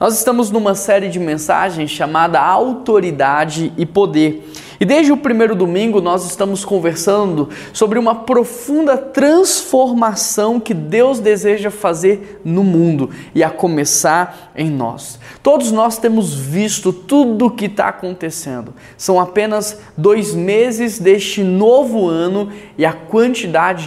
Nós estamos numa série de mensagens chamada Autoridade e Poder. E desde o primeiro domingo nós estamos conversando sobre uma profunda transformação que Deus deseja fazer no mundo e a começar em nós. Todos nós temos visto tudo o que está acontecendo. São apenas dois meses deste novo ano e a quantidade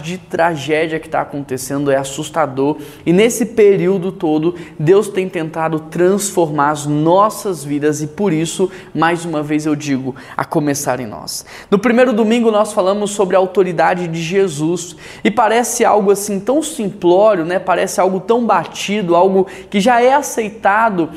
de tragédia que está acontecendo é assustador. E nesse período todo, Deus tem tentado transformar as nossas vidas e por isso, mais uma vez eu digo, a começar começar em nós. No primeiro domingo nós falamos sobre a autoridade de Jesus e parece algo assim tão simplório, né? Parece algo tão batido, algo que já é aceitado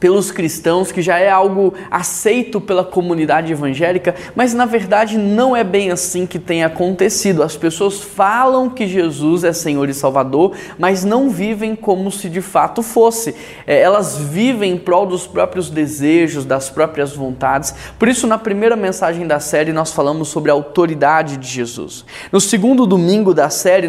pelos cristãos, que já é algo aceito pela comunidade evangélica, mas na verdade não é bem assim que tem acontecido. As pessoas falam que Jesus é Senhor e Salvador, mas não vivem como se de fato fosse. É, elas vivem em prol dos próprios desejos, das próprias vontades. Por isso, na primeira mensagem da série, nós falamos sobre a autoridade de Jesus. No segundo domingo da série,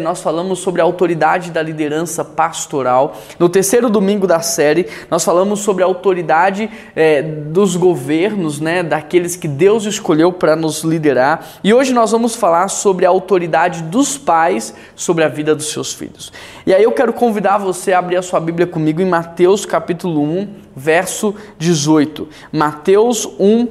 nós falamos sobre a autoridade da liderança pastoral. No terceiro domingo da série, nós falamos sobre a autoridade é, dos governos, né, daqueles que Deus escolheu para nos liderar. E hoje nós vamos falar sobre a autoridade dos pais sobre a vida dos seus filhos. E aí eu quero convidar você a abrir a sua Bíblia comigo em Mateus capítulo 1, verso 18. Mateus 1,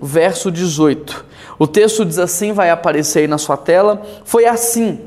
verso 18. O texto diz assim, vai aparecer aí na sua tela: Foi assim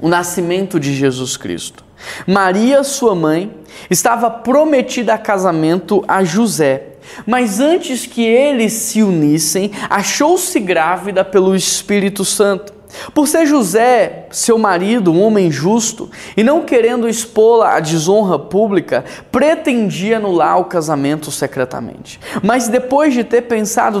o nascimento de Jesus Cristo. Maria, sua mãe, estava prometida a casamento a José. Mas antes que eles se unissem, achou-se grávida pelo Espírito Santo. Por ser José, seu marido, um homem justo, e não querendo expô-la à desonra pública, pretendia anular o casamento secretamente. Mas depois de ter pensado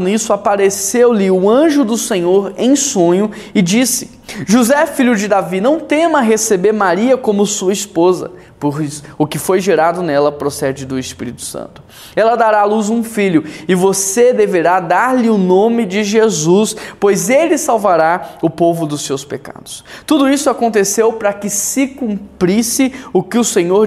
nisso, apareceu-lhe o anjo do Senhor em sonho e disse: José, filho de Davi, não tema receber Maria como sua esposa, pois o que foi gerado nela procede do Espírito Santo. Ela dará à luz um filho, e você deverá dar-lhe o nome de Jesus, pois ele salvará o povo dos seus pecados. Tudo isso aconteceu para que se cumprisse o que o Senhor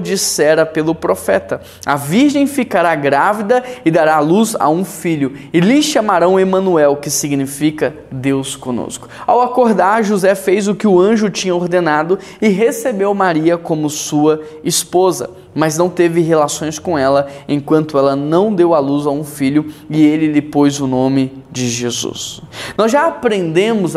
dissera pelo profeta: A virgem ficará grávida e dará à luz a um filho, e lhe chamarão Emanuel, que significa Deus conosco. Ao acordar, José fez o que o anjo tinha ordenado e recebeu Maria como sua esposa, mas não teve relações com ela enquanto ela não deu à luz a um filho e ele lhe pôs o nome de Jesus. Nós já aprendemos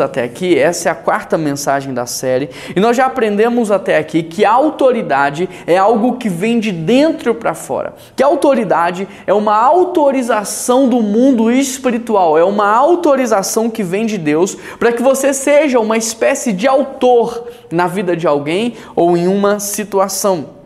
até aqui, essa é a quarta mensagem da série, e nós já aprendemos até aqui que a autoridade é algo que vem de dentro para fora. Que a autoridade é uma autorização do mundo espiritual, é uma autorização que vem de Deus para que você seja uma espécie de autor na vida de alguém ou em uma situação.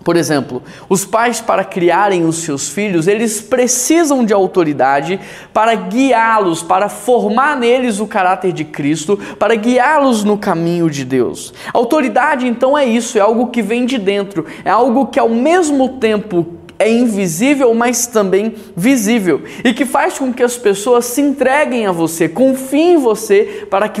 Por exemplo, os pais para criarem os seus filhos, eles precisam de autoridade para guiá-los, para formar neles o caráter de Cristo, para guiá-los no caminho de Deus. Autoridade então é isso, é algo que vem de dentro, é algo que ao mesmo tempo é invisível, mas também visível, e que faz com que as pessoas se entreguem a você, confiem em você, para que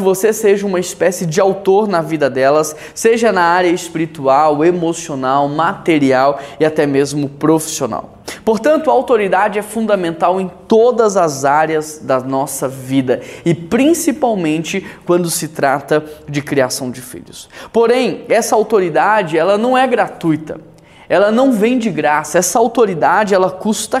você seja uma espécie de autor na vida delas, seja na área espiritual, emocional, material e até mesmo profissional. Portanto, a autoridade é fundamental em todas as áreas da nossa vida e principalmente quando se trata de criação de filhos. Porém, essa autoridade, ela não é gratuita ela não vem de graça, essa autoridade ela custa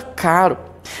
caro.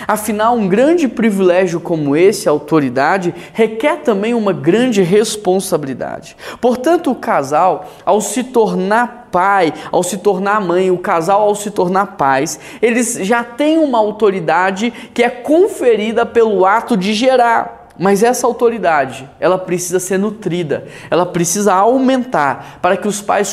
Afinal, um grande privilégio como esse, a autoridade, requer também uma grande responsabilidade. Portanto, o casal, ao se tornar pai, ao se tornar mãe, o casal ao se tornar pais, eles já têm uma autoridade que é conferida pelo ato de gerar. Mas essa autoridade, ela precisa ser nutrida, ela precisa aumentar para que os pais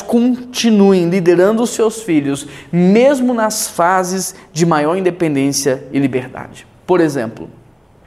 continuem liderando os seus filhos, mesmo nas fases de maior independência e liberdade. Por exemplo,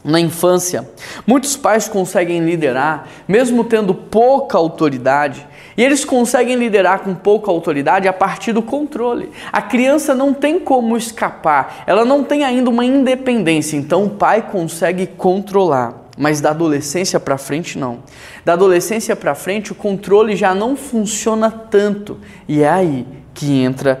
na infância, muitos pais conseguem liderar, mesmo tendo pouca autoridade, e eles conseguem liderar com pouca autoridade a partir do controle. A criança não tem como escapar, ela não tem ainda uma independência, então o pai consegue controlar. Mas da adolescência para frente não. Da adolescência para frente o controle já não funciona tanto e é aí que entra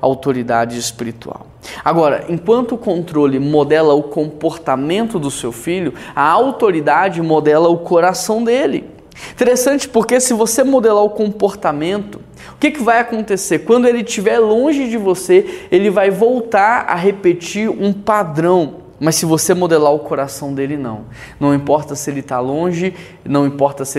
a autoridade espiritual. Agora, enquanto o controle modela o comportamento do seu filho, a autoridade modela o coração dele. Interessante porque se você modelar o comportamento, o que, que vai acontecer? Quando ele estiver longe de você, ele vai voltar a repetir um padrão. Mas se você modelar o coração dele, não. Não importa se ele está longe, não importa se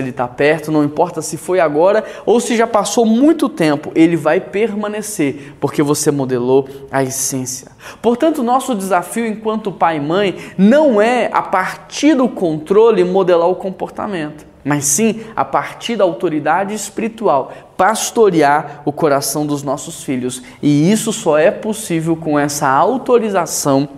ele está perto, não importa se foi agora ou se já passou muito tempo, ele vai permanecer, porque você modelou a essência. Portanto, nosso desafio enquanto pai e mãe não é, a partir do controle, modelar o comportamento mas sim a partir da autoridade espiritual, pastorear o coração dos nossos filhos. E isso só é possível com essa autorização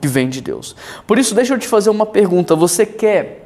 que vem de Deus. Por isso, deixa eu te fazer uma pergunta: você quer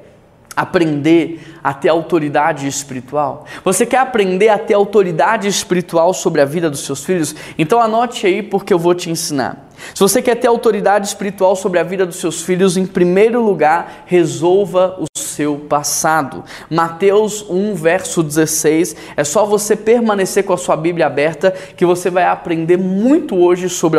aprender a ter autoridade espiritual? Você quer aprender a ter autoridade espiritual sobre a vida dos seus filhos? Então anote aí porque eu vou te ensinar. Se você quer ter autoridade espiritual sobre a vida dos seus filhos, em primeiro lugar, resolva o seu passado. Mateus 1, verso 16. É só você permanecer com a sua Bíblia aberta que você vai aprender muito hoje sobre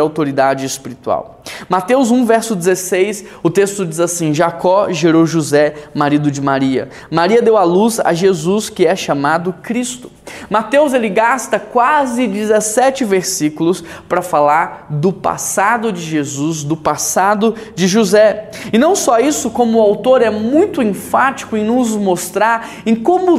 autoridade espiritual. Mateus 1, verso 16, o texto diz assim: Jacó gerou José, marido de Maria. Maria deu à luz a Jesus, que é chamado Cristo. Mateus ele gasta quase 17 versículos para falar do passado de Jesus, do passado de José. E não só isso, como o autor é muito enfático em nos mostrar em como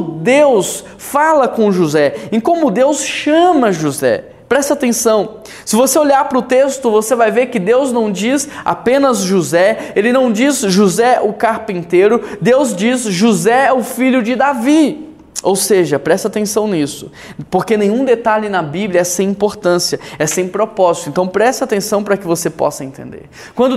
Deus fala com José, em como Deus chama José. Presta atenção. Se você olhar para o texto, você vai ver que Deus não diz apenas José, ele não diz José o carpinteiro, Deus diz José o filho de Davi. Ou seja, presta atenção nisso, porque nenhum detalhe na Bíblia é sem importância, é sem propósito. Então presta atenção para que você possa entender. Quando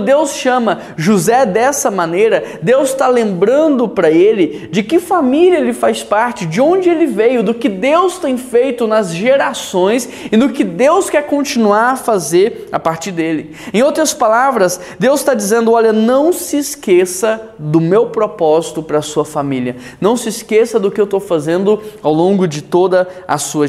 Deus chama José dessa maneira, Deus está lembrando para ele de que família ele faz parte, de onde ele veio, do que Deus tem feito nas gerações e do que Deus quer continuar a fazer a partir dele. Em outras palavras, Deus está dizendo: olha, não se esqueça do meu propósito para a sua família, não se esqueça do que eu estou fazendo fazendo ao longo de toda a sua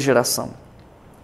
geração.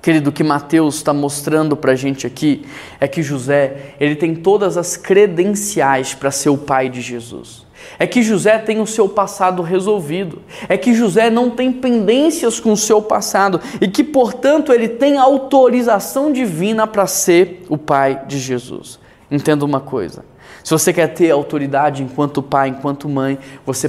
Querido, o que Mateus está mostrando para a gente aqui é que José ele tem todas as credenciais para ser o pai de Jesus. É que José tem o seu passado resolvido. É que José não tem pendências com o seu passado e que, portanto, ele tem autorização divina para ser o pai de Jesus. Entenda uma coisa: se você quer ter autoridade enquanto pai, enquanto mãe, você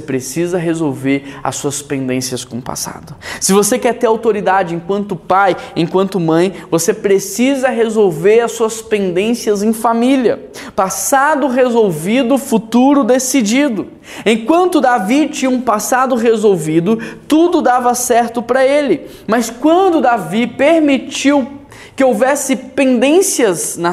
precisa resolver as suas pendências com o passado. Se você quer ter autoridade enquanto pai, enquanto mãe, você precisa resolver as suas pendências em família. Passado resolvido, futuro decidido. Enquanto Davi tinha um passado resolvido, tudo dava certo para ele. Mas quando Davi permitiu que houvesse pendências na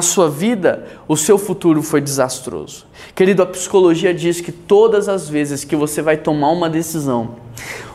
sua vida, o seu futuro foi desastroso. Querido, a psicologia diz que todas as vezes que você vai tomar uma decisão,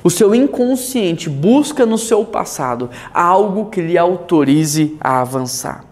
o seu inconsciente busca no seu passado algo que lhe autorize a avançar.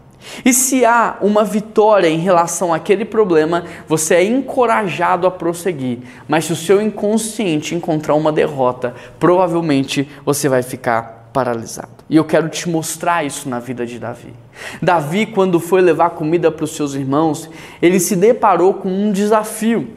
E se há uma vitória em relação àquele problema, você é encorajado a prosseguir. Mas se o seu inconsciente encontrar uma derrota, provavelmente você vai ficar paralisado. E eu quero te mostrar isso na vida de Davi. Davi, quando foi levar comida para os seus irmãos, ele se deparou com um desafio.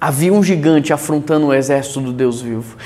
Havia um gigante afrontando o exército do Deus vivo.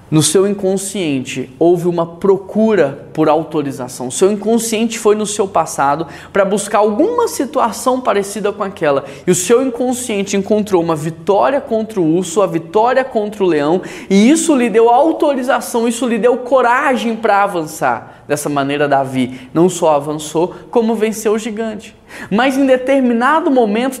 No seu inconsciente houve uma procura por autorização. Seu inconsciente foi no seu passado para buscar alguma situação parecida com aquela. E o seu inconsciente encontrou uma vitória contra o urso, a vitória contra o leão, e isso lhe deu autorização, isso lhe deu coragem para avançar. Dessa maneira, Davi não só avançou, como venceu o gigante. Mas em determinado momento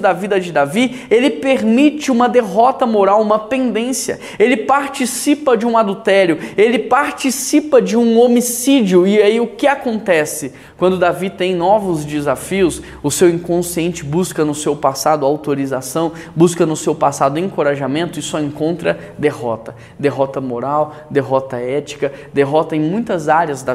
da vida de Davi, ele permite uma derrota moral, uma pendência. Ele participa de um adultério, ele participa de um homicídio. E aí o que acontece? Quando Davi tem novos desafios, o seu inconsciente busca no seu passado autorização, busca no seu passado encorajamento e só encontra derrota. Derrota moral, derrota ética, derrota em muitas áreas da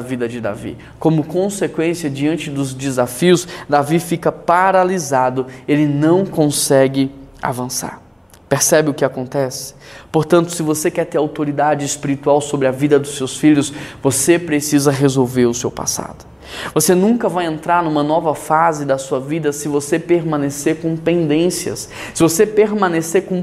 vida de Davi. Como consequência, diante dos desafios, Davi fica paralisado, ele não consegue avançar. Percebe o que acontece? Portanto, se você quer ter autoridade espiritual sobre a vida dos seus filhos, você precisa resolver o seu passado. Você nunca vai entrar numa nova fase da sua vida se você permanecer com pendências, se você permanecer com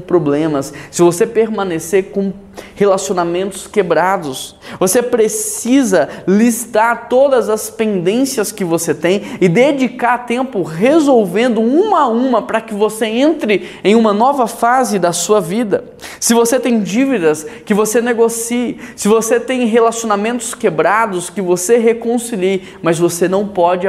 problemas, se você permanecer com relacionamentos quebrados. Você precisa listar todas as pendências que você tem e dedicar tempo resolvendo uma a uma para que você entre em uma nova fase da sua vida. Se você tem dívidas, que você negocie. Se você tem relacionamentos quebrados, que você reconcilie. Mas você não pode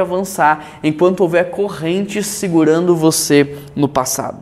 avançar enquanto houver correntes segurando você no passado.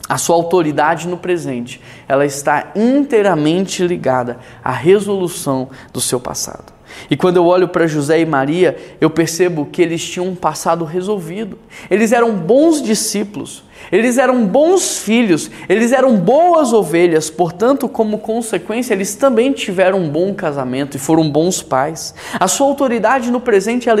A sua autoridade no presente, ela está inteiramente ligada à resolução do seu passado. E quando eu olho para José e Maria, eu percebo que eles tinham um passado resolvido. Eles eram bons discípulos, eles eram bons filhos, eles eram boas ovelhas, portanto, como consequência, eles também tiveram um bom casamento e foram bons pais. A sua autoridade no presente ela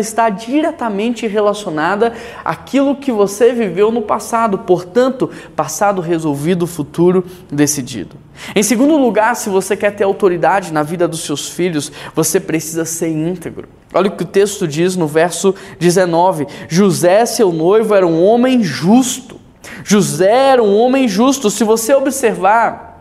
está diretamente relacionada àquilo que você viveu no passado, portanto, passado resolvido, futuro decidido. Em segundo lugar, se você quer ter autoridade na vida dos seus filhos, você precisa ser íntegro. Olha o que o texto diz no verso 19: José, seu noivo, era um homem justo José era um homem justo. Se você observar,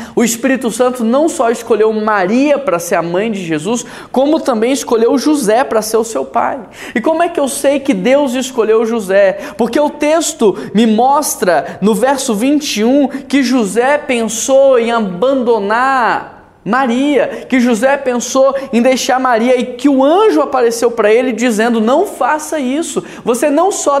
o Espírito Santo não só escolheu Maria para ser a mãe de Jesus, como também escolheu José para ser o seu pai. E como é que eu sei que Deus escolheu José? Porque o texto me mostra no verso 21 que José pensou em abandonar Maria, que José pensou em deixar Maria e que o anjo apareceu para ele dizendo: Não faça isso. Você não só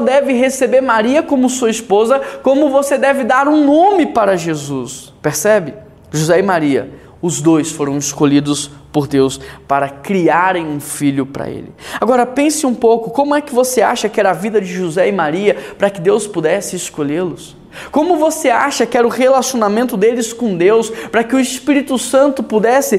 deve receber Maria como sua esposa, como você deve dar um nome para Jesus. Percebe? José e Maria, os dois foram escolhidos por Deus para criarem um filho para ele. Agora pense um pouco, como é que você acha que era a vida de José e Maria para que Deus pudesse escolhê-los? Como você acha que era o relacionamento deles com Deus para que o Espírito Santo pudesse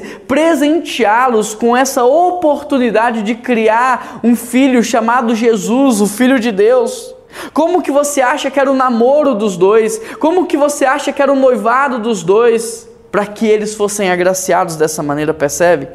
presenteá-los com essa oportunidade de criar um filho chamado Jesus, o Filho de Deus? Como que você acha que era o namoro dos dois? Como que você acha que era o noivado dos dois para que eles fossem agraciados dessa maneira, percebe?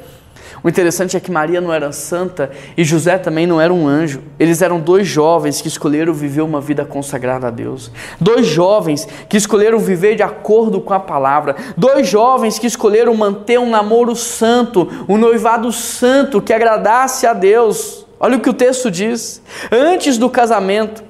O interessante é que Maria não era santa e José também não era um anjo. Eles eram dois jovens que escolheram viver uma vida consagrada a Deus. Dois jovens que escolheram viver de acordo com a palavra. Dois jovens que escolheram manter um namoro santo, um noivado santo que agradasse a Deus. Olha o que o texto diz. Antes do casamento,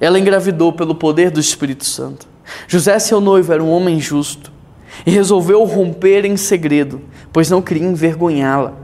ela engravidou pelo poder do Espírito Santo. José, seu noivo, era um homem justo e resolveu romper em segredo, pois não queria envergonhá-la.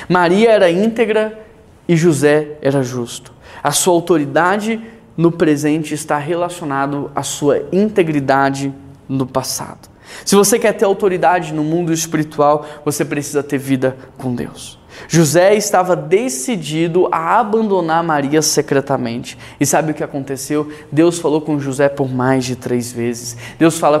Maria era íntegra e José era justo. A sua autoridade no presente está relacionado à sua integridade no passado. Se você quer ter autoridade no mundo espiritual, você precisa ter vida com Deus. José estava decidido a abandonar Maria secretamente. E sabe o que aconteceu? Deus falou com José por mais de três vezes. Deus fala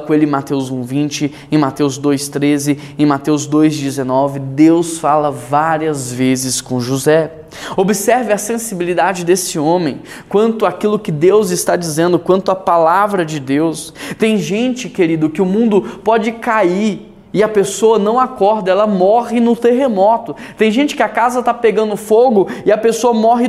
com ele em Mateus 1,20, em Mateus 2,13, em Mateus 2,19. Deus fala várias vezes com José. Observe a sensibilidade desse homem quanto aquilo que Deus está dizendo, quanto a palavra de Deus. Tem gente, querido, que o mundo pode cair e a pessoa não acorda, ela morre no terremoto. Tem gente que a casa está pegando fogo e a pessoa morre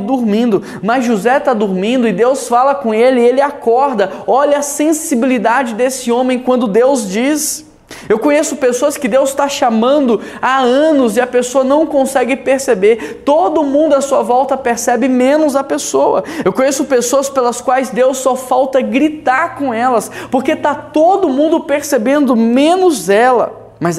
dormindo, mas José está dormindo e Deus fala com ele e ele acorda. Olha a sensibilidade desse homem quando Deus diz. Eu conheço pessoas que Deus está chamando há anos e a pessoa não consegue perceber. Todo mundo à sua volta percebe, menos a pessoa. Eu conheço pessoas pelas quais Deus só falta gritar com elas, porque está todo mundo percebendo, menos ela. Mas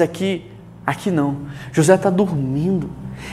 aqui, aqui não. José está dormindo.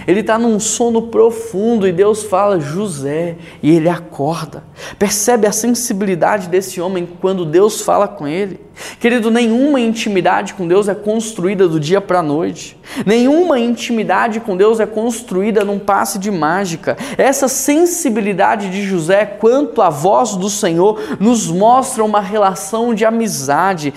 Ele está num sono profundo e Deus fala José e ele acorda. Percebe a sensibilidade desse homem quando Deus fala com ele? Querido, nenhuma intimidade com Deus é construída do dia para a noite. Nenhuma intimidade com Deus é construída num passe de mágica. Essa sensibilidade de José quanto à voz do Senhor nos mostra uma relação de amizade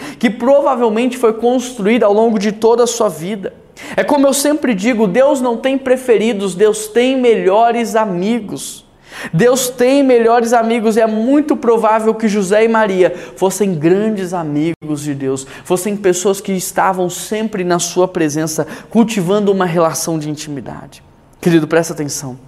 que provavelmente foi construída ao longo de toda a sua vida. É como eu sempre digo: Deus não tem preferidos, Deus tem melhores amigos. Deus tem melhores amigos e é muito provável que José e Maria fossem grandes amigos de Deus, fossem pessoas que estavam sempre na sua presença, cultivando uma relação de intimidade. Querido, presta atenção.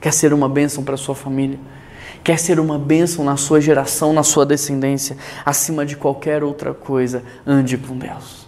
Quer ser uma bênção para sua família? Quer ser uma bênção na sua geração, na sua descendência? Acima de qualquer outra coisa, ande com Deus.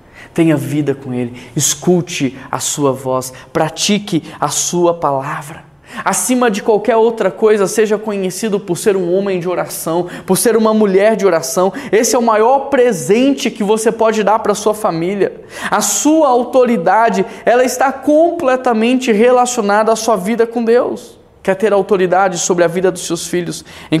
Tenha vida com Ele, escute a sua voz, pratique a sua palavra acima de qualquer outra coisa, seja conhecido por ser um homem de oração, por ser uma mulher de oração. Esse é o maior presente que você pode dar para sua família. A sua autoridade, ela está completamente relacionada à sua vida com Deus. Quer ter autoridade sobre a vida dos seus filhos? Em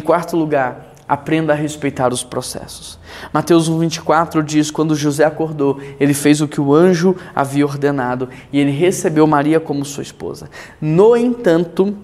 quarto lugar, aprenda a respeitar os processos. Mateus 1:24 diz: Quando José acordou, ele fez o que o anjo havia ordenado e ele recebeu Maria como sua esposa. No entanto,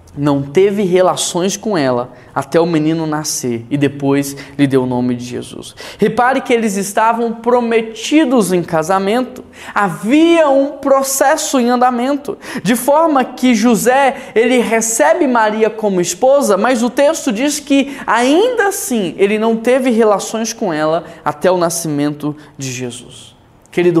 não teve relações com ela até o menino nascer e depois lhe deu o nome de Jesus. Repare que eles estavam prometidos em casamento, havia um processo em andamento, de forma que José, ele recebe Maria como esposa, mas o texto diz que ainda assim ele não teve relações com ela até o nascimento de Jesus. Querido,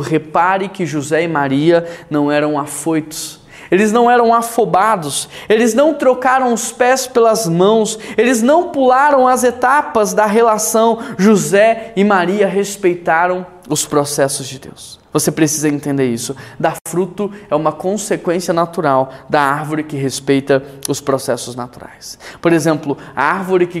repare que José e Maria não eram afoitos eles não eram afobados, eles não trocaram os pés pelas mãos, eles não pularam as etapas da relação. José e Maria respeitaram os processos de Deus. Você precisa entender isso. Dar fruto é uma consequência natural da árvore que respeita os processos naturais. Por exemplo, a árvore que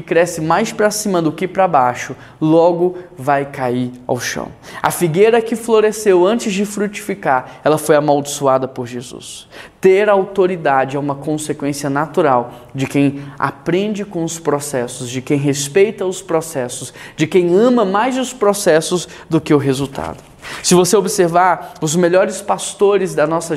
cresce mais para cima do que para baixo, logo vai cair ao chão. A figueira que floresceu antes de frutificar, ela foi amaldiçoada por Jesus. Ter autoridade é uma consequência natural de quem aprende com os processos, de quem respeita os processos, de quem ama mais os processos do que o resultado. Se você observar, os melhores pastores da nossa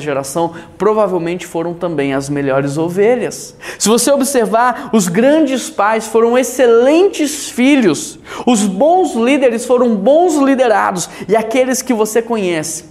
geração provavelmente foram também as melhores ovelhas. Se você observar, os grandes pais foram excelentes filhos, os bons líderes foram bons liderados, e aqueles que você conhece,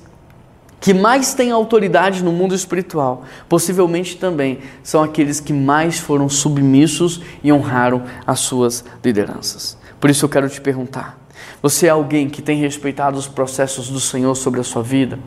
que mais têm autoridade no mundo espiritual, possivelmente também são aqueles que mais foram submissos e honraram as suas lideranças. Por isso eu quero te perguntar: você é alguém que tem respeitado os processos do Senhor sobre a sua vida?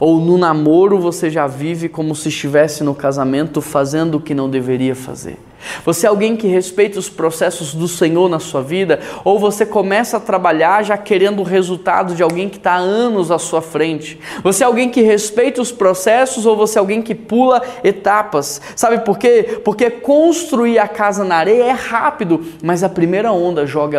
Ou no namoro você já vive como se estivesse no casamento fazendo o que não deveria fazer? Você é alguém que respeita os processos do Senhor na sua vida? Ou você começa a trabalhar já querendo o resultado de alguém que está anos à sua frente? Você é alguém que respeita os processos ou você é alguém que pula etapas? Sabe por quê? Porque construir a casa na areia é rápido, mas a primeira onda joga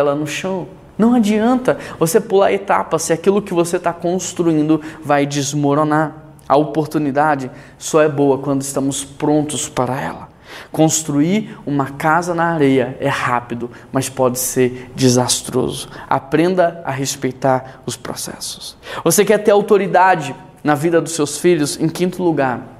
ela no chão. Não adianta você pular etapas se aquilo que você está construindo vai desmoronar. A oportunidade só é boa quando estamos prontos para ela. Construir uma casa na areia é rápido, mas pode ser desastroso. Aprenda a respeitar os processos. Você quer ter autoridade na vida dos seus filhos? Em quinto lugar,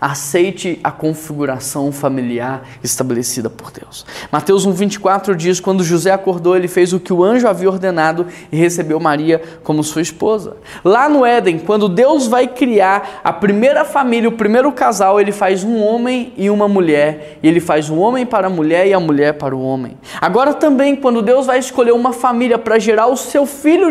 Aceite a configuração familiar estabelecida por Deus. Mateus 1,24 diz: Quando José acordou, ele fez o que o anjo havia ordenado e recebeu Maria como sua esposa. Lá no Éden, quando Deus vai criar a primeira família, o primeiro casal, ele faz um homem e uma mulher, e ele faz um homem para a mulher e a mulher para o homem. Agora também, quando Deus vai escolher uma família para gerar o seu filho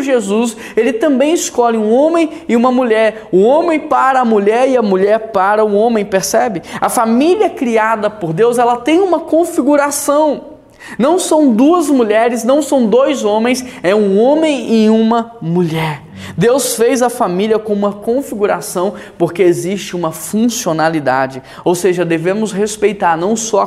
Jesus, ele também escolhe um homem e uma mulher, o homem para a mulher e a mulher para o homem homem, percebe? A família criada por Deus, ela tem uma configuração. Não são duas mulheres, não são dois homens, é um homem e uma mulher. Deus fez a família com uma configuração porque existe uma funcionalidade, ou seja, devemos respeitar não só a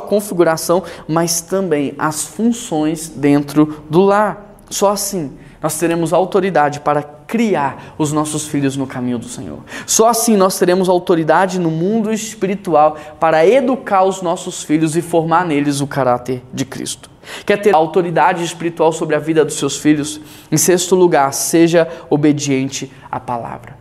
configuração, mas também as funções dentro do lar. Só assim nós teremos autoridade para criar os nossos filhos no caminho do Senhor. Só assim nós teremos autoridade no mundo espiritual para educar os nossos filhos e formar neles o caráter de Cristo. Quer ter autoridade espiritual sobre a vida dos seus filhos? Em sexto lugar, seja obediente à palavra.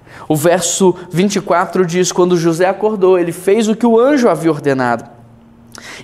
O verso 24 diz: Quando José acordou, ele fez o que o anjo havia ordenado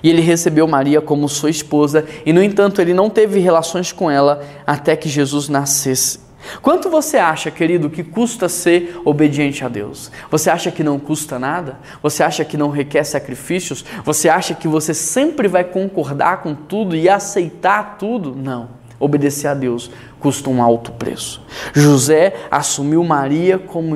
e ele recebeu Maria como sua esposa, e no entanto ele não teve relações com ela até que Jesus nascesse. Quanto você acha, querido, que custa ser obediente a Deus? Você acha que não custa nada? Você acha que não requer sacrifícios? Você acha que você sempre vai concordar com tudo e aceitar tudo? Não. Obedecer a Deus custa um alto preço. José assumiu Maria como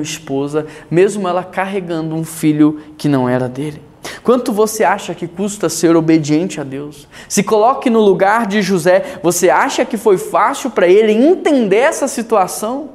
esposa, mesmo ela carregando um filho que não era dele. Quanto você acha que custa ser obediente a Deus? Se coloque no lugar de José. Você acha que foi fácil para ele entender essa situação?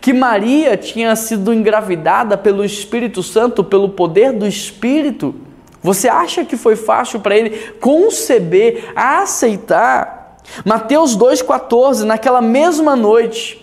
Que Maria tinha sido engravidada pelo Espírito Santo, pelo poder do Espírito? Você acha que foi fácil para ele conceber, aceitar? Mateus 2,14, naquela mesma noite,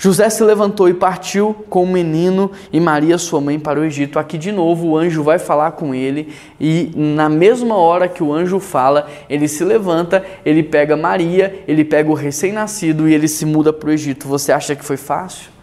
José se levantou e partiu com o menino e Maria, sua mãe, para o Egito. Aqui de novo o anjo vai falar com ele, e na mesma hora que o anjo fala, ele se levanta, ele pega Maria, ele pega o recém-nascido e ele se muda para o Egito. Você acha que foi fácil?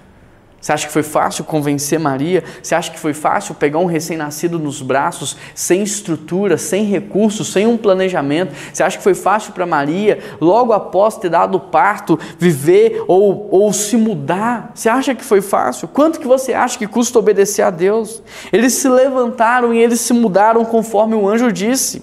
Você acha que foi fácil convencer Maria? Você acha que foi fácil pegar um recém-nascido nos braços, sem estrutura, sem recursos, sem um planejamento? Você acha que foi fácil para Maria, logo após ter dado o parto, viver ou, ou se mudar? Você acha que foi fácil? Quanto que você acha que custa obedecer a Deus? Eles se levantaram e eles se mudaram conforme o anjo disse.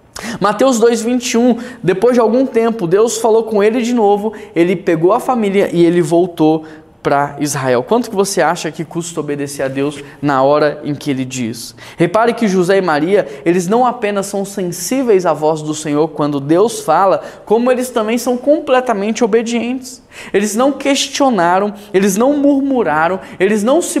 Mateus 2:21, depois de algum tempo, Deus falou com ele de novo, ele pegou a família e ele voltou para Israel. Quanto que você acha que custa obedecer a Deus na hora em que ele diz? Repare que José e Maria, eles não apenas são sensíveis à voz do Senhor quando Deus fala, como eles também são completamente obedientes. Eles não questionaram, eles não murmuraram, eles não se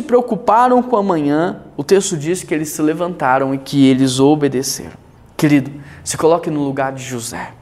preocuparam com amanhã. O texto diz que eles se levantaram e que eles obedeceram. Querido, se coloque no lugar de José.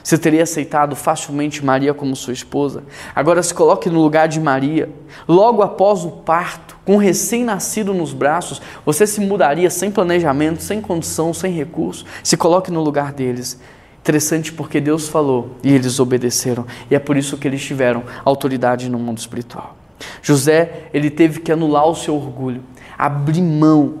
Você teria aceitado facilmente Maria como sua esposa? Agora se coloque no lugar de Maria. Logo após o parto, com um recém-nascido nos braços, você se mudaria sem planejamento, sem condição, sem recurso? Se coloque no lugar deles. Interessante porque Deus falou e eles obedeceram. E é por isso que eles tiveram autoridade no mundo espiritual. José, ele teve que anular o seu orgulho, abrir mão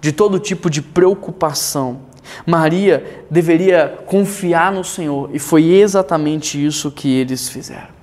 de todo tipo de preocupação Maria deveria confiar no Senhor e foi exatamente isso que eles fizeram.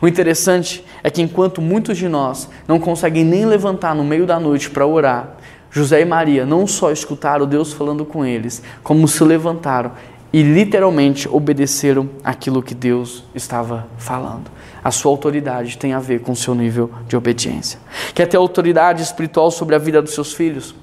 O interessante é que enquanto muitos de nós não conseguem nem levantar no meio da noite para orar, José e Maria não só escutaram Deus falando com eles, como se levantaram e literalmente obedeceram aquilo que Deus estava falando. A sua autoridade tem a ver com o seu nível de obediência. Quer ter autoridade espiritual sobre a vida dos seus filhos?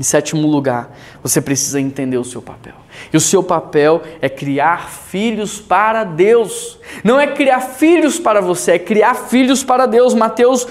Em sétimo lugar, você precisa entender o seu papel. E o seu papel é criar filhos para Deus. Não é criar filhos para você, é criar filhos para Deus. Mateus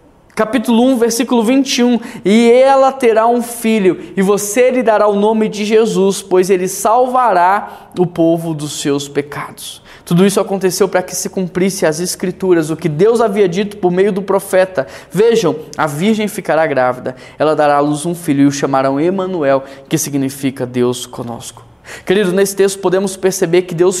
capítulo 1, versículo 21. E ela terá um filho, e você lhe dará o nome de Jesus, pois ele salvará o povo dos seus pecados. Tudo isso aconteceu para que se cumprisse as escrituras, o que Deus havia dito por meio do profeta. Vejam, a virgem ficará grávida, ela dará à luz um filho e o chamarão Emanuel, que significa Deus conosco. Querido, nesse texto podemos perceber que Deus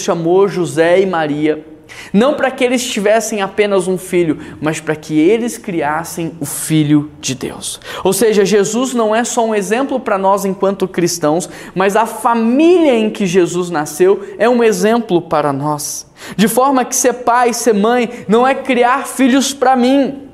chamou José e Maria não para que eles tivessem apenas um filho, mas para que eles criassem o Filho de Deus. Ou seja, Jesus não é só um exemplo para nós enquanto cristãos, mas a família em que Jesus nasceu é um exemplo para nós. De forma que ser pai, ser mãe, não é criar filhos para mim,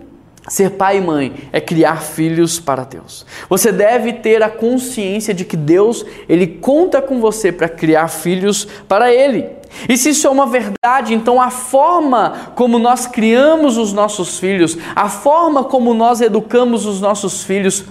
Ser pai e mãe é criar filhos para Deus. Você deve ter a consciência de que Deus, ele conta com você para criar filhos para ele. E se isso é uma verdade, então a forma como nós criamos os nossos filhos, a forma como nós educamos os nossos filhos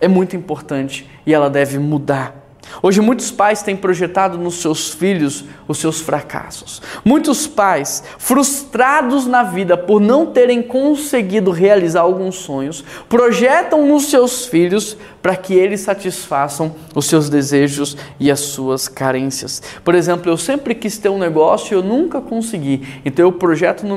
é muito importante e ela deve mudar Hoje, muitos pais têm projetado nos seus filhos os seus fracassos. Muitos pais, frustrados na vida por não terem conseguido realizar alguns sonhos, projetam nos seus filhos para que eles satisfaçam os seus desejos e as suas carências. Por exemplo, eu sempre quis ter um negócio e eu nunca consegui, então eu projeto no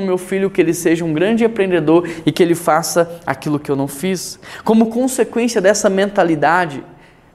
meu filho que ele seja um grande empreendedor e que ele faça aquilo que eu não fiz. Como consequência dessa mentalidade,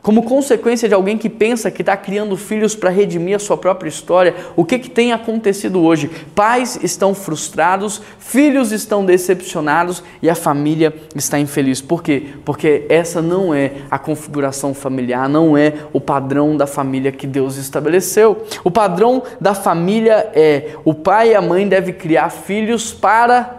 como consequência de alguém que pensa que está criando filhos para redimir a sua própria história, o que, que tem acontecido hoje? Pais estão frustrados, filhos estão decepcionados e a família está infeliz. Por quê? Porque essa não é a configuração familiar, não é o padrão da família que Deus estabeleceu. O padrão da família é o pai e a mãe devem criar filhos para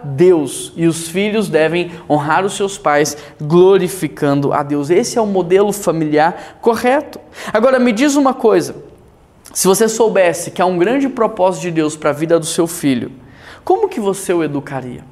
Deus e os filhos devem honrar os seus pais, glorificando a Deus. Esse é o modelo familiar correto. Agora me diz uma coisa: se você soubesse que há um grande propósito de Deus para a vida do seu filho, como que você o educaria?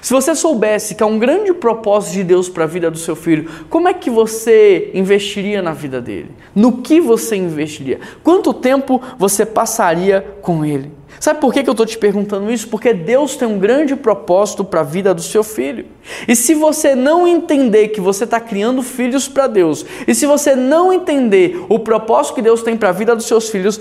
Se você soubesse que há um grande propósito de Deus para a vida do seu filho, como é que você investiria na vida dele? No que você investiria? Quanto tempo você passaria com ele? Sabe por que eu estou te perguntando isso? Porque Deus tem um grande propósito para a vida do seu filho. E se você não entender que você está criando filhos para Deus, e se você não entender o propósito que Deus tem para a vida dos seus filhos,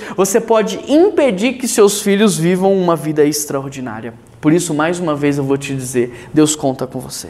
você pode impedir que seus filhos vivam uma vida extraordinária. Por isso, mais uma vez, eu vou te dizer: Deus conta com você.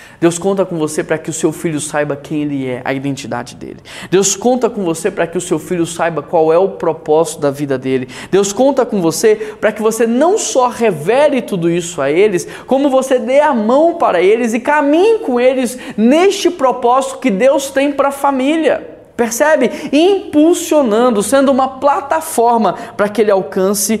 Deus conta com você para que o seu filho saiba quem ele é, a identidade dele. Deus conta com você para que o seu filho saiba qual é o propósito da vida dele. Deus conta com você para que você não só revele tudo isso a eles, como você dê a mão para eles e caminhe com eles neste propósito que Deus tem para a família. Percebe? Impulsionando, sendo uma plataforma para que ele alcance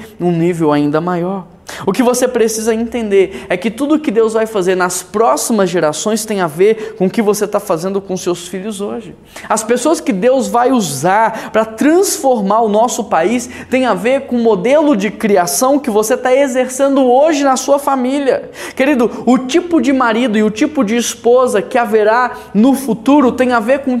um nível ainda maior. O que você precisa entender é que tudo que Deus vai fazer nas próximas gerações tem a ver com o que você está fazendo com seus filhos hoje. As pessoas que Deus vai usar para transformar o nosso país tem a ver com o modelo de criação que você está exercendo hoje na sua família. Querido, o tipo de marido e o tipo de esposa que haverá no futuro tem a ver com o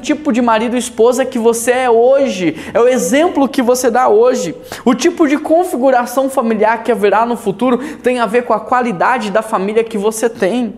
tipo de marido e esposa que você é hoje. É o exemplo que você dá hoje. O tipo de configuração familiar que haverá no futuro futuro tem a ver com a qualidade da família que você tem.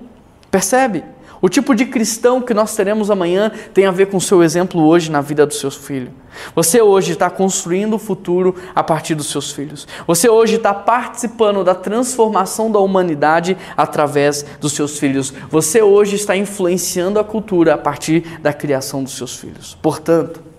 Percebe? O tipo de cristão que nós teremos amanhã tem a ver com o seu exemplo hoje na vida do seu filho. Você hoje está construindo o futuro a partir dos seus filhos. Você hoje está participando da transformação da humanidade através dos seus filhos. Você hoje está influenciando a cultura a partir da criação dos seus filhos. Portanto,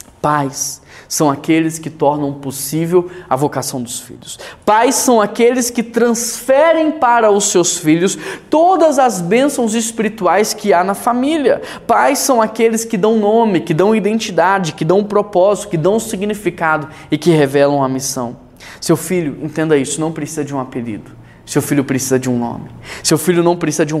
pais, são aqueles que tornam possível a vocação dos filhos. Pais são aqueles que transferem para os seus filhos todas as bênçãos espirituais que há na família. Pais são aqueles que dão nome, que dão identidade, que dão propósito, que dão significado e que revelam a missão. Seu filho, entenda isso, não precisa de um apelido. Seu filho precisa de um nome. Seu filho não precisa de um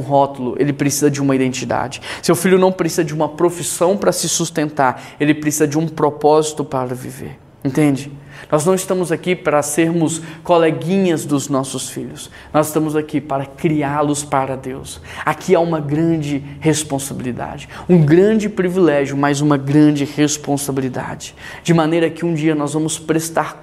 rótulo, ele precisa de uma identidade. Seu filho não precisa de uma profissão para se sustentar, ele precisa de um propósito para viver. Entende? Nós não estamos aqui para sermos coleguinhas dos nossos filhos. Nós estamos aqui para criá-los para Deus. Aqui há uma grande responsabilidade, um grande privilégio, mas uma grande responsabilidade. De maneira que um dia nós vamos prestar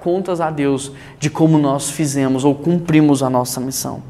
contas a Deus de como nós fizemos ou cumprimos a nossa missão.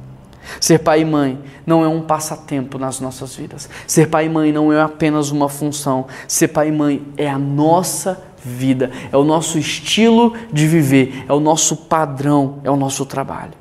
Ser pai e mãe não é um passatempo nas nossas vidas. Ser pai e mãe não é apenas uma função. Ser pai e mãe é a nossa vida, é o nosso estilo de viver, é o nosso padrão, é o nosso trabalho.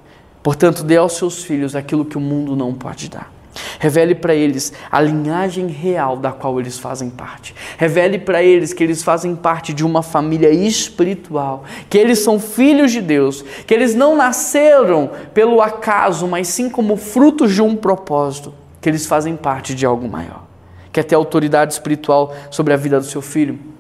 Portanto, dê aos seus filhos aquilo que o mundo não pode dar. Revele para eles a linhagem real da qual eles fazem parte. Revele para eles que eles fazem parte de uma família espiritual, que eles são filhos de Deus, que eles não nasceram pelo acaso, mas sim como frutos de um propósito, que eles fazem parte de algo maior. Quer ter autoridade espiritual sobre a vida do seu filho?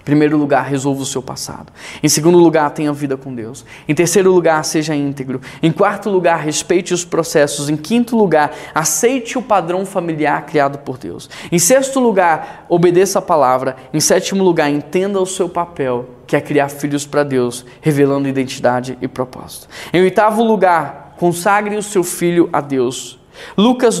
Em primeiro lugar, resolva o seu passado. Em segundo lugar, tenha vida com Deus. Em terceiro lugar, seja íntegro. Em quarto lugar, respeite os processos. Em quinto lugar, aceite o padrão familiar criado por Deus. Em sexto lugar, obedeça a palavra. Em sétimo lugar, entenda o seu papel, que é criar filhos para Deus, revelando identidade e propósito. Em oitavo lugar, consagre o seu filho a Deus. Lucas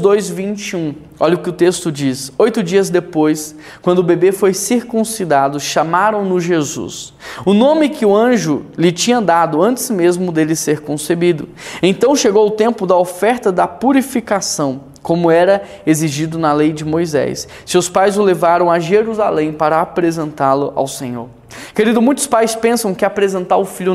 2:21. Olha o que o texto diz. Oito dias depois, quando o bebê foi circuncidado, chamaram-no Jesus. O nome que o anjo lhe tinha dado antes mesmo dele ser concebido. Então chegou o tempo da oferta da purificação, como era exigido na lei de Moisés. Seus pais o levaram a Jerusalém para apresentá-lo ao Senhor. Querido, muitos pais pensam que apresentar o filho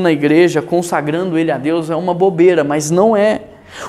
na igreja, consagrando ele a Deus, é uma bobeira, mas não é.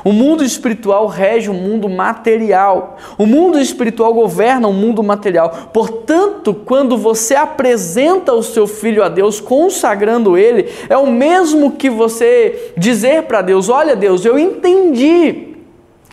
O mundo espiritual rege o mundo material. O mundo espiritual governa o mundo material. Portanto, quando você apresenta o seu filho a Deus, consagrando ele, é o mesmo que você dizer para Deus: Olha, Deus, eu entendi,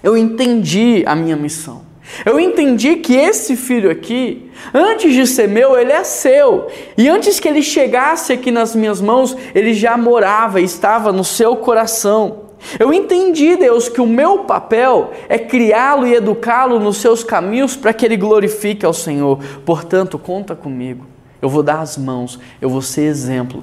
eu entendi a minha missão. Eu entendi que esse filho aqui, antes de ser meu, ele é seu. E antes que ele chegasse aqui nas minhas mãos, ele já morava, estava no seu coração. Eu entendi, Deus, que o meu papel é criá-lo e educá-lo nos seus caminhos para que ele glorifique ao Senhor. Portanto, conta comigo. Eu vou dar as mãos, eu vou ser exemplo,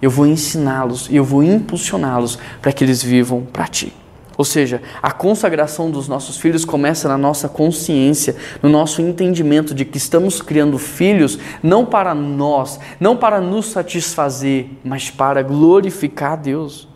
eu vou ensiná-los e eu vou impulsioná-los para que eles vivam para ti. Ou seja, a consagração dos nossos filhos começa na nossa consciência, no nosso entendimento de que estamos criando filhos não para nós, não para nos satisfazer, mas para glorificar Deus.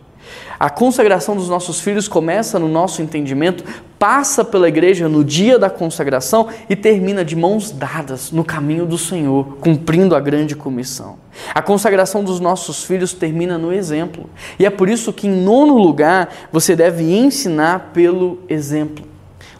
A consagração dos nossos filhos começa no nosso entendimento, passa pela igreja no dia da consagração e termina de mãos dadas no caminho do Senhor, cumprindo a grande comissão. A consagração dos nossos filhos termina no exemplo. E é por isso que, em nono lugar, você deve ensinar pelo exemplo.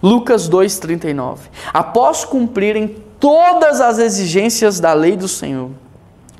Lucas 2,39. Após cumprirem todas as exigências da lei do Senhor,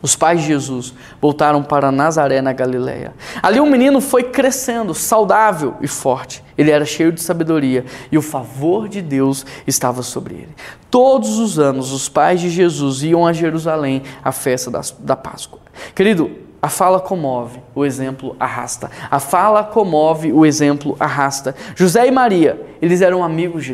os pais de Jesus voltaram para Nazaré, na Galiléia. Ali o um menino foi crescendo, saudável e forte. Ele era cheio de sabedoria e o favor de Deus estava sobre ele. Todos os anos, os pais de Jesus iam a Jerusalém à festa da Páscoa. Querido, a fala comove, o exemplo arrasta. A fala comove, o exemplo arrasta. José e Maria, eles eram amigos de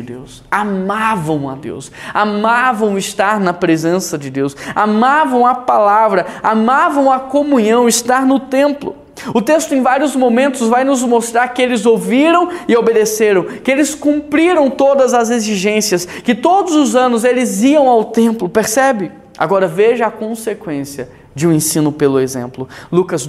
Deus, amavam a Deus, amavam estar na presença de Deus, amavam a palavra, amavam a comunhão, estar no templo. O texto, em vários momentos, vai nos mostrar que eles ouviram e obedeceram, que eles cumpriram todas as exigências, que todos os anos eles iam ao templo, percebe? Agora veja a consequência de um ensino pelo exemplo. Lucas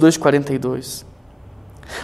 2,42.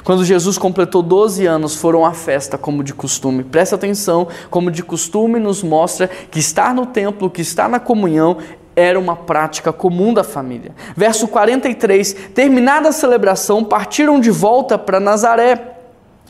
Quando Jesus completou 12 anos, foram à festa como de costume. Presta atenção, como de costume nos mostra que estar no templo, que estar na comunhão, era uma prática comum da família. Verso 43: Terminada a celebração, partiram de volta para Nazaré.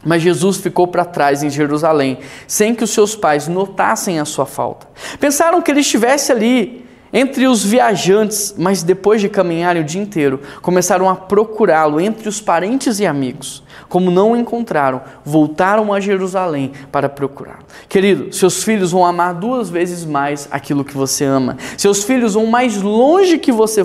Mas Jesus ficou para trás em Jerusalém, sem que os seus pais notassem a sua falta. Pensaram que ele estivesse ali entre os viajantes, mas depois de caminharem o dia inteiro, começaram a procurá-lo entre os parentes e amigos. Como não o encontraram, voltaram a Jerusalém para procurá-lo. Querido, seus filhos vão amar duas vezes mais aquilo que você ama. Seus filhos vão mais longe que você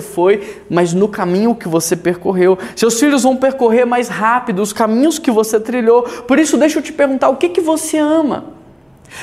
foi, mas no caminho que você percorreu. Seus filhos vão percorrer mais rápido os caminhos que você trilhou. Por isso, deixa eu te perguntar: o que, que você ama?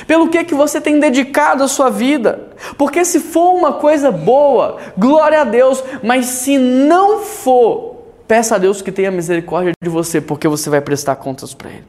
Pelo que que você tem dedicado a sua vida? Porque se for uma coisa boa, glória a Deus, mas se não for, peça a Deus que tenha misericórdia de você, porque você vai prestar contas para ele.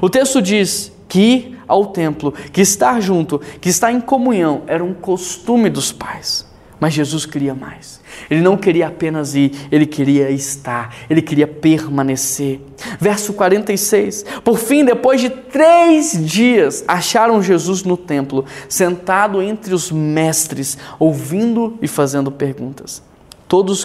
O texto diz que ir ao templo, que estar junto, que estar em comunhão era um costume dos pais. Mas Jesus queria mais. Ele não queria apenas ir, ele queria estar, ele queria permanecer. Verso 46. Por fim, depois de três dias, acharam Jesus no templo, sentado entre os mestres, ouvindo e fazendo perguntas. Todos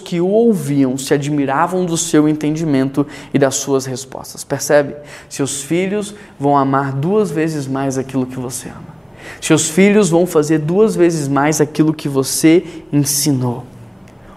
que o ouviam se admiravam do seu entendimento e das suas respostas. Percebe? Seus filhos vão amar duas vezes mais aquilo que você ama. Seus filhos vão fazer duas vezes mais aquilo que você ensinou.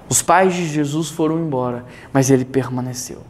Os pais de Jesus foram embora, mas ele permaneceu.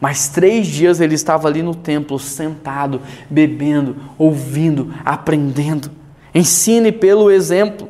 Mais três dias ele estava ali no templo, sentado, bebendo, ouvindo, aprendendo. Ensine pelo exemplo.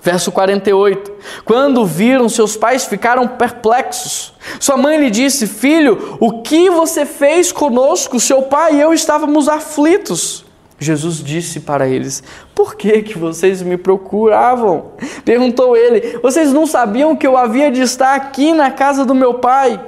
Verso 48. Quando viram, seus pais ficaram perplexos. Sua mãe lhe disse: Filho, o que você fez conosco? Seu pai e eu estávamos aflitos. Jesus disse para eles: Por que que vocês me procuravam? Perguntou ele: Vocês não sabiam que eu havia de estar aqui na casa do meu pai?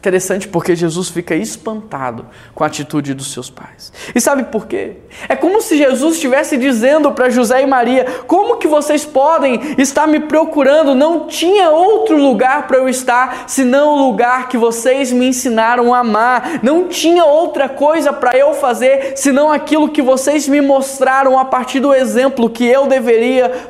Interessante porque Jesus fica espantado com a atitude dos seus pais. E sabe por quê? É como se Jesus estivesse dizendo para José e Maria: Como que vocês podem estar me procurando? Não tinha outro lugar para eu estar senão o lugar que vocês me ensinaram a amar. Não tinha outra coisa para eu fazer senão aquilo que vocês me mostraram a partir do exemplo que eu deveria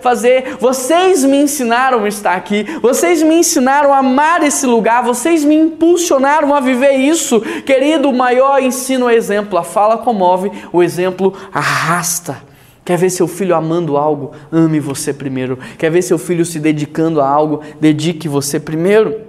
fazer. Vocês me ensinaram a estar aqui. Vocês me ensinaram a amar esse lugar. Vocês me impulsionaram impulsionaram a viver isso. Querido, o maior ensino é exemplo. A fala comove, o exemplo arrasta. Quer ver seu filho amando algo? Ame você primeiro. Quer ver seu filho se dedicando a algo? Dedique você primeiro.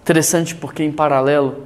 Interessante porque, em paralelo,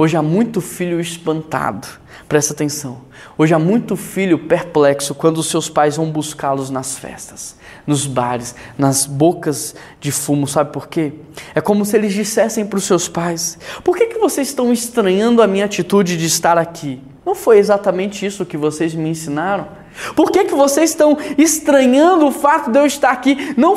hoje há muito filho espantado. Presta atenção. Hoje há muito filho perplexo quando os seus pais vão buscá-los nas festas nos bares, nas bocas de fumo. Sabe por quê? É como se eles dissessem para os seus pais: Por que, que vocês estão estranhando a minha atitude de estar aqui? Não foi exatamente isso que vocês me ensinaram? Por que, que vocês estão estranhando o fato de eu estar aqui? Não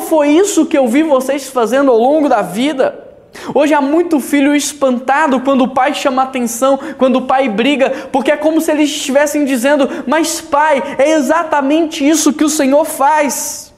foi isso que eu vi vocês fazendo ao longo da vida? Hoje há muito filho espantado quando o pai chama atenção, quando o pai briga, porque é como se eles estivessem dizendo: Mas pai, é exatamente isso que o Senhor faz.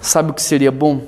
Sabe o que seria bom?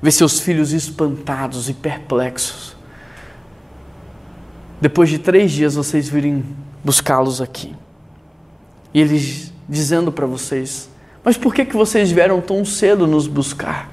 Ver seus filhos espantados e perplexos. Depois de três dias vocês virem buscá-los aqui. E eles dizendo para vocês: Mas por que, que vocês vieram tão cedo nos buscar?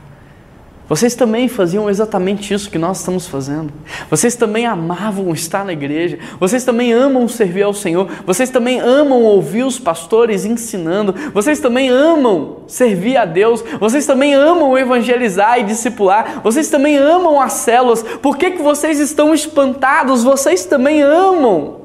Vocês também faziam exatamente isso que nós estamos fazendo. Vocês também amavam estar na igreja. Vocês também amam servir ao Senhor. Vocês também amam ouvir os pastores ensinando. Vocês também amam servir a Deus. Vocês também amam evangelizar e discipular. Vocês também amam as células. Por que, que vocês estão espantados? Vocês também amam.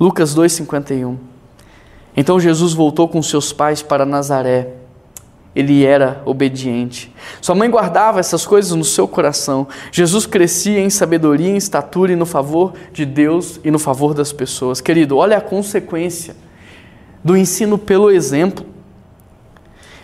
Lucas 2,51 Então Jesus voltou com seus pais para Nazaré ele era obediente. Sua mãe guardava essas coisas no seu coração. Jesus crescia em sabedoria, em estatura e no favor de Deus e no favor das pessoas. Querido, olha a consequência do ensino pelo exemplo.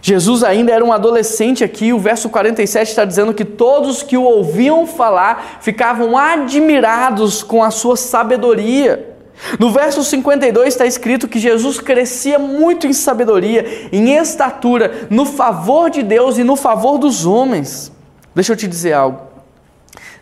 Jesus ainda era um adolescente aqui, o verso 47 está dizendo que todos que o ouviam falar ficavam admirados com a sua sabedoria. No verso 52 está escrito que Jesus crescia muito em sabedoria, em estatura, no favor de Deus e no favor dos homens. Deixa eu te dizer algo.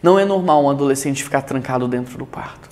Não é normal um adolescente ficar trancado dentro do quarto.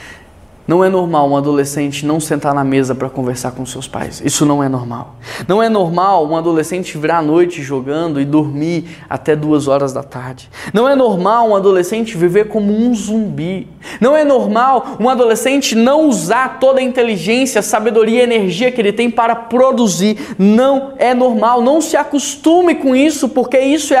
Não é normal um adolescente não sentar na mesa para conversar com seus pais. Isso não é normal. Não é normal um adolescente virar à noite jogando e dormir até duas horas da tarde. Não é normal um adolescente viver como um zumbi. Não é normal um adolescente não usar toda a inteligência, sabedoria e energia que ele tem para produzir. Não é normal. Não se acostume com isso, porque isso é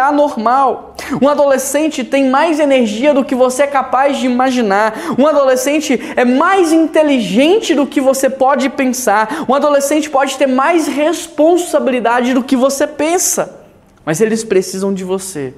anormal. Um adolescente tem mais energia do que você é capaz de imaginar. Um adolescente é mais inteligente do que você pode pensar. Um adolescente pode ter mais responsabilidade do que você pensa. Mas eles precisam de você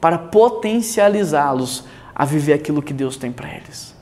para potencializá-los a viver aquilo que Deus tem para eles.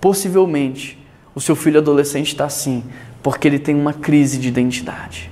Possivelmente, o seu filho adolescente está assim porque ele tem uma crise de identidade,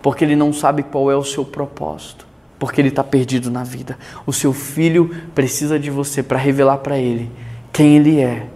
porque ele não sabe qual é o seu propósito porque ele está perdido na vida. O seu filho precisa de você para revelar para ele quem ele é,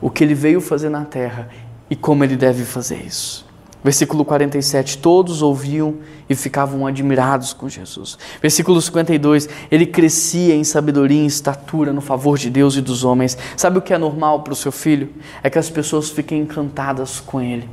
o que ele veio fazer na terra e como ele deve fazer isso. Versículo 47: Todos ouviam e ficavam admirados com Jesus. Versículo 52: Ele crescia em sabedoria e estatura no favor de Deus e dos homens. Sabe o que é normal para o seu filho? É que as pessoas fiquem encantadas com ele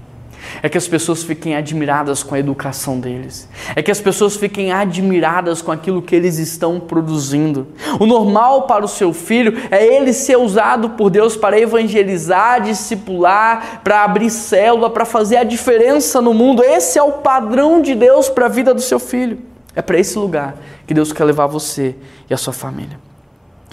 é que as pessoas fiquem admiradas com a educação deles, é que as pessoas fiquem admiradas com aquilo que eles estão produzindo. O normal para o seu filho é ele ser usado por Deus para evangelizar, discipular, para abrir célula, para fazer a diferença no mundo. Esse é o padrão de Deus para a vida do seu filho. É para esse lugar que Deus quer levar você e a sua família.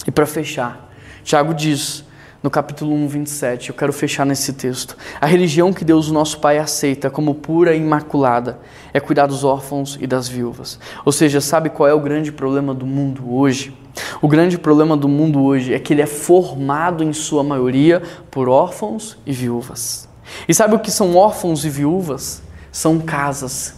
E para fechar, Tiago diz no capítulo 1, 27. Eu quero fechar nesse texto. A religião que Deus, o nosso Pai, aceita como pura e imaculada é cuidar dos órfãos e das viúvas. Ou seja, sabe qual é o grande problema do mundo hoje? O grande problema do mundo hoje é que ele é formado, em sua maioria, por órfãos e viúvas. E sabe o que são órfãos e viúvas? São casas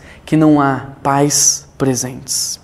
que não há pais presentes.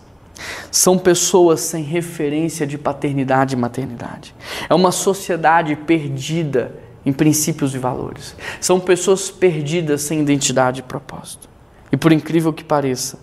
São pessoas sem referência de paternidade e maternidade. É uma sociedade perdida em princípios e valores. São pessoas perdidas sem identidade e propósito. E por incrível que pareça,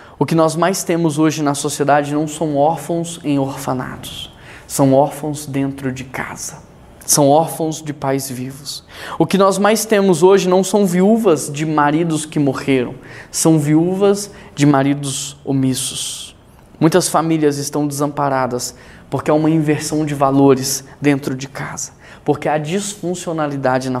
o que nós mais temos hoje na sociedade não são órfãos em orfanatos, são órfãos dentro de casa. São órfãos de pais vivos. O que nós mais temos hoje não são viúvas de maridos que morreram, são viúvas de maridos omissos. Muitas famílias estão desamparadas porque há uma inversão de valores dentro de casa, porque há disfuncionalidade na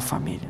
família.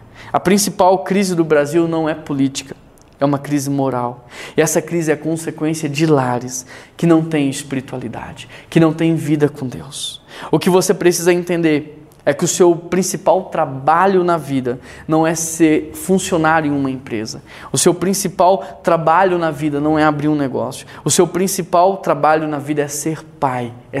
A principal crise do Brasil não é política, é uma crise moral. E essa crise é consequência de lares que não têm espiritualidade, que não têm vida com Deus. O que você precisa entender é que o seu principal trabalho na vida não é ser funcionário em uma empresa. O seu principal trabalho na vida não é abrir um negócio. O seu principal trabalho na vida é ser pai, é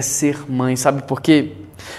ser mãe. Sabe por quê?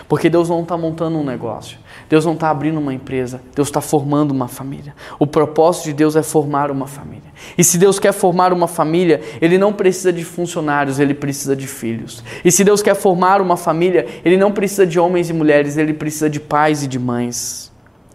Porque Deus não está montando um negócio. Deus não está abrindo uma empresa, Deus está formando uma família. O propósito de Deus é formar uma família. E se Deus quer formar uma família, Ele não precisa de funcionários, Ele precisa de filhos. E se Deus quer formar uma família, Ele não precisa de homens e mulheres, Ele precisa de pais e de mães.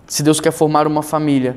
Se Deus quer formar uma família,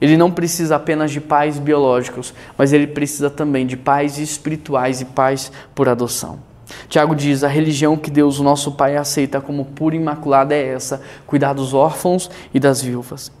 Ele não precisa apenas de pais biológicos, mas Ele precisa também de pais espirituais e pais por adoção. Tiago diz: a religião que Deus, o nosso Pai, aceita como pura e imaculada é essa: cuidar dos órfãos e das viúvas.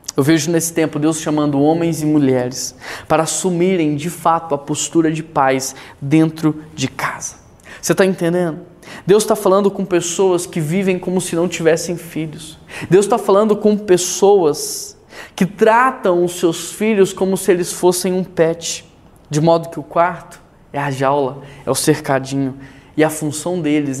Eu vejo nesse tempo Deus chamando homens e mulheres para assumirem de fato a postura de pais dentro de casa. Você está entendendo? Deus está falando com pessoas que vivem como se não tivessem filhos. Deus está falando com pessoas que tratam os seus filhos como se eles fossem um pet, de modo que o quarto é a jaula, é o cercadinho. E a função deles,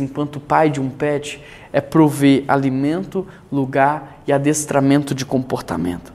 enquanto pai de um pet, é prover alimento, lugar e adestramento de comportamento.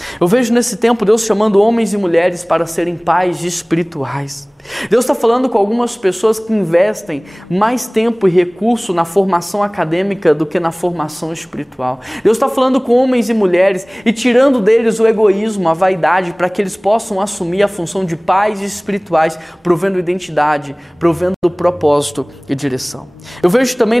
Eu vejo nesse tempo Deus chamando homens e mulheres para serem pais espirituais. Deus está falando com algumas pessoas que investem mais tempo e recurso na formação acadêmica do que na formação espiritual. Deus está falando com homens e mulheres e tirando deles o egoísmo, a vaidade, para que eles possam assumir a função de pais espirituais, provendo identidade, provendo propósito e direção. Eu vejo também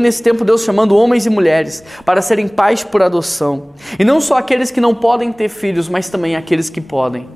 nesse tempo Deus chamando homens e mulheres para serem pais por adoção. E não só aqueles que não podem ter filhos, mas também aqueles que podem.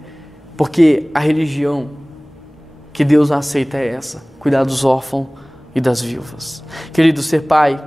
Porque a religião que Deus aceita é essa: cuidar dos órfãos e das viúvas. Querido, ser pai,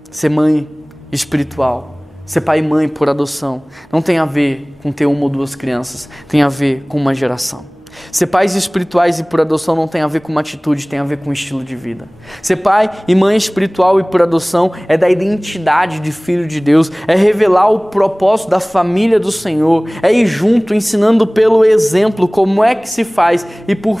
ser mãe espiritual, ser pai e mãe por adoção, não tem a ver com ter uma ou duas crianças, tem a ver com uma geração. Ser pais espirituais e por adoção não tem a ver com uma atitude, tem a ver com um estilo de vida. Ser pai e mãe espiritual e por adoção é da identidade de filho de Deus, é revelar o propósito da família do Senhor, é ir junto ensinando pelo exemplo como é que se faz e por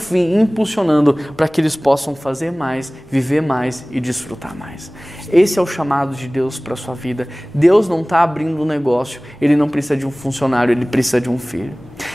fim impulsionando para que eles possam fazer mais, viver mais e desfrutar mais. Esse é o chamado de Deus para a sua vida. Deus não está abrindo um negócio, ele não precisa de um funcionário, ele precisa de um filho.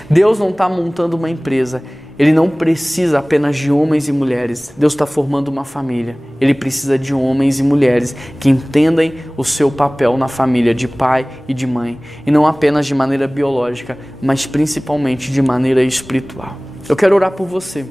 Deus não está montando uma empresa, ele não precisa apenas de homens e mulheres. Deus está formando uma família. Ele precisa de homens e mulheres que entendem o seu papel na família de pai e de mãe. E não apenas de maneira biológica, mas principalmente de maneira espiritual. Eu quero orar por você.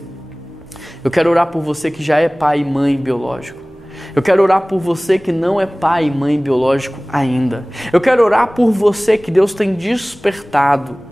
Eu quero orar por você que já é pai e mãe biológico. Eu quero orar por você que não é pai e mãe biológico ainda. Eu quero orar por você que Deus tem despertado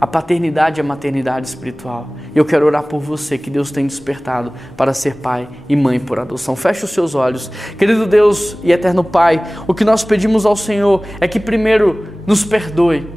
a paternidade e a maternidade espiritual. Eu quero orar por você que Deus tem despertado para ser pai e mãe por adoção. Feche os seus olhos. Querido Deus e eterno Pai, o que nós pedimos ao Senhor é que primeiro nos perdoe.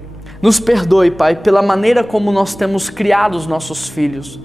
Nos perdoe, Pai, pela maneira como nós temos criado os nossos filhos.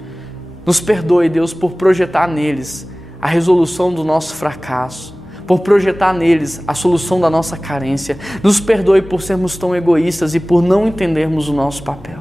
Nos perdoe, Deus, por projetar neles a resolução do nosso fracasso por projetar neles a solução da nossa carência. Nos perdoe por sermos tão egoístas e por não entendermos o nosso papel.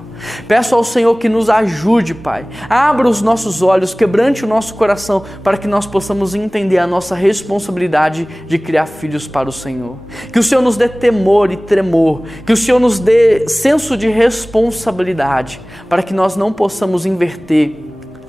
Peço ao Senhor que nos ajude, Pai. Abra os nossos olhos, quebrante o nosso coração, para que nós possamos entender a nossa responsabilidade de criar filhos para o Senhor. Que o Senhor nos dê temor e tremor, que o Senhor nos dê senso de responsabilidade, para que nós não possamos inverter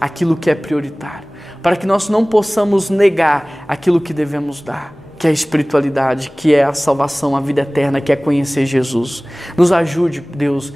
aquilo que é prioritário para que nós não possamos negar aquilo que devemos dar, que é a espiritualidade, que é a salvação, a vida eterna, que é conhecer Jesus. Nos ajude, Deus,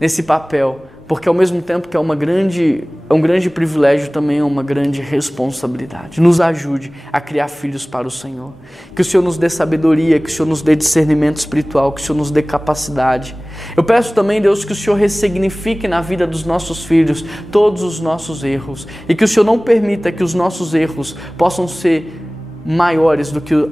nesse papel, porque ao mesmo tempo que é uma grande, é um grande privilégio, também é uma grande responsabilidade. Nos ajude a criar filhos para o Senhor. Que o Senhor nos dê sabedoria, que o Senhor nos dê discernimento espiritual, que o Senhor nos dê capacidade eu peço também, Deus, que o Senhor ressignifique na vida dos nossos filhos todos os nossos erros e que o Senhor não permita que os nossos erros possam ser maiores do que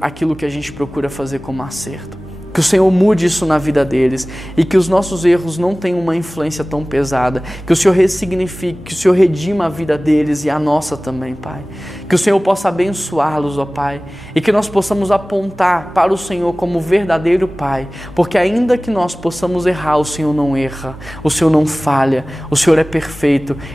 aquilo que a gente procura fazer como acerto. Que o Senhor mude isso na vida deles e que os nossos erros não tenham uma influência tão pesada. Que o Senhor ressignifique, que o Senhor redima a vida deles e a nossa também, Pai. Que o Senhor possa abençoá-los, ó Pai, e que nós possamos apontar para o Senhor como verdadeiro Pai, porque ainda que nós possamos errar, o Senhor não erra, o Senhor não falha, o Senhor é perfeito.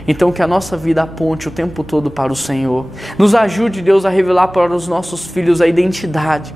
Então que a nossa vida aponte o tempo todo para o Senhor. Nos ajude, Deus, a revelar para os nossos filhos a identidade,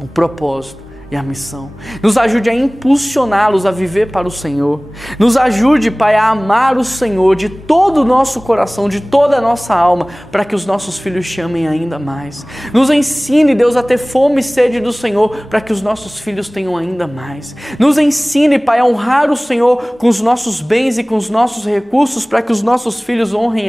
o propósito e a missão. Nos ajude a impulsioná-los a viver para o Senhor. Nos ajude, Pai, a amar o Senhor de todo o nosso coração, de toda a nossa alma, para que os nossos filhos te amem ainda mais. Nos ensine, Deus, a ter fome e sede do Senhor, para que os nossos filhos tenham ainda mais. Nos ensine, Pai, a honrar o Senhor com os nossos bens e com os nossos recursos, para que os nossos filhos honrem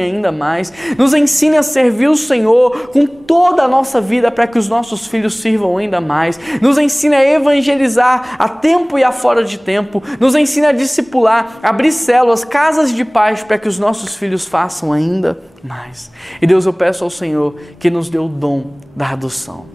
ainda mais. Nos ensine a servir o Senhor com toda a nossa vida, para que os nossos filhos sirvam ainda mais. Nos ensine a evangelizar a tempo e a fora de tempo. Nos ensine a discipular, abrir células, casas de paz, para que os nossos filhos façam ainda mais. E Deus, eu peço ao Senhor que nos dê o dom da adoção.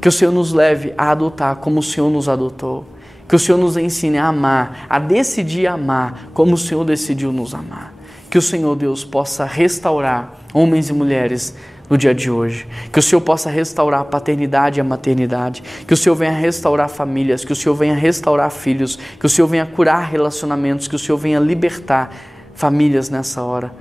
Que o Senhor nos leve a adotar como o Senhor nos adotou. Que o Senhor nos ensine a amar, a decidir amar como o Senhor decidiu nos amar. Que o Senhor Deus possa restaurar homens e mulheres no dia de hoje. Que o Senhor possa restaurar a paternidade e a maternidade. Que o Senhor venha restaurar famílias. Que o Senhor venha restaurar filhos. Que o Senhor venha curar relacionamentos. Que o Senhor venha libertar famílias nessa hora.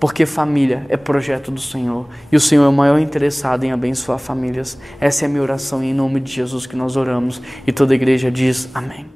Porque família é projeto do Senhor e o Senhor é o maior interessado em abençoar famílias. Essa é a minha oração em nome de Jesus que nós oramos e toda a igreja diz amém.